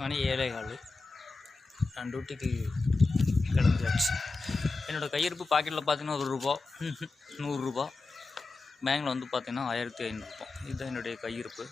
மணி ஏழே கால். நான் டியூட்டிக்கு கிளம்பியாச்சு என்னோடய கையிருப்பு பாக்கெட்டில் பார்த்தீங்கன்னா ஒரு ரூபா. நூறுரூபா பேங்கில் வந்து பார்த்தீங்கன்னா ஆயிரத்தி ஐநூறுபா இதுதான் என்னுடைய கையிருப்பு.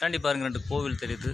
தாண்டி பாருங்கள் ரெண்டு கோவில் தெரியுது.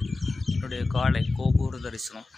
என்னுடைய காலை கோபுர தரிசனம்.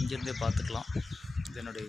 இங்கேருந்தே பார்த்துக்கலாம் இது என்னுடைய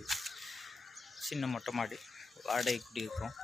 சின்ன மொட்டை மாடி. வாடகை குடியிருக்கோம்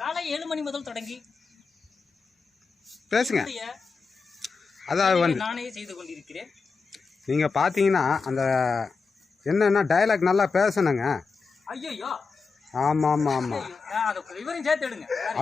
காலை ஏழு மணி முதல் தொடங்கி பேசுங்க. வேலையை வந்து. நானே செய்து கொண்டிருக்கிறேன். நீங்கள் பார்த்தீங்கன்னா அந்த என்னென்னா டயலாக் நல்லா பேசணுங்க. ஐயோ ஆமாம் ஆமாம் ஆமாம்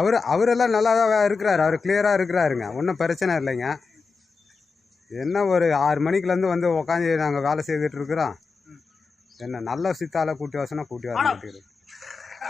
அவர் அவரெல்லாம் நல்லா தான் இருக்கிறாரு. அவர் கிளியராக இருக்கிறாருங்க. ஒன்றும் பிரச்சனை இல்லைங்க. என்ன ஒரு ஆறு மணிக்குலேருந்து வந்து உட்காந்து நாங்கள் வேலை செய்துட்டு இருக்கிறோம். என்ன நல்ல சித்தால கூட்டி வாசனா கூட்டி மாட்டேங்குது.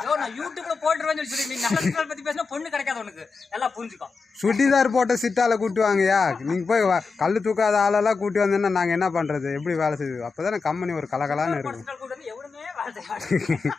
ஐயோ நான் யூடியூப்ல போட்டுருவேன்னு சொல்லி சொல்லி நீ நல்ல பத்தி பேசினா பொண்ணு கிடைக்காது உனக்கு. எல்லாம் புரிஞ்சுக்கோ. சுடிதார் போட்ட சித்தால கூட்டி வாங்கய்யா நீங்கள் போய் வ- கல் தூக்காத ஆளெல்லாம் கூட்டி வந்தேன்னா நாங்கள் என்ன பண்ணுறது எப்படி வேலை செய்யுது அப்போ தானே கம்பெனி ஒரு கலகலான்னு இருக்கும். பர்சனல் கூட வந்து எவனுமே வேலை செய்ய மாட்டேங்கிறான்.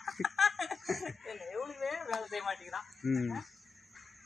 என்ன எவனுமே வேலை செய்ய மாட்டேங்கிறான். ம்.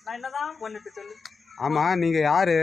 நான் என்னதான் பண்ணிட்டு சொல்லு. ஆமாம் நீங்கள் யார்?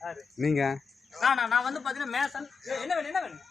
யாரு? நீங்கள் நானா நான் வந்து பார்த்தீங்கன்னா மேசன். ஏய், என்ன வேணும் என்ன வேணும்?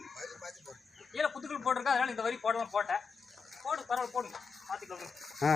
கீழே புத்துக்கள் போட்டிருக்கா அதனால இந்த வரி போடலாம் போட்டேன். போடு பரவாயில்ல போடுங்க பார்த்துக்கலாம் ஆ.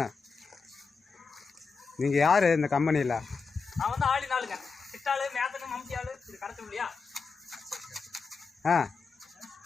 நீங்கள் யார் இந்த கம்பெனியில்? நான் வந்து ஆளி நாளுங்க. சிட்டாளு மேசனு மம்டி ஆளு இது கடத்த இல்லையா? ஆ.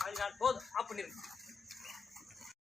ஆளி நாள் போதும் ஆஃப் பண்ணிருங்க.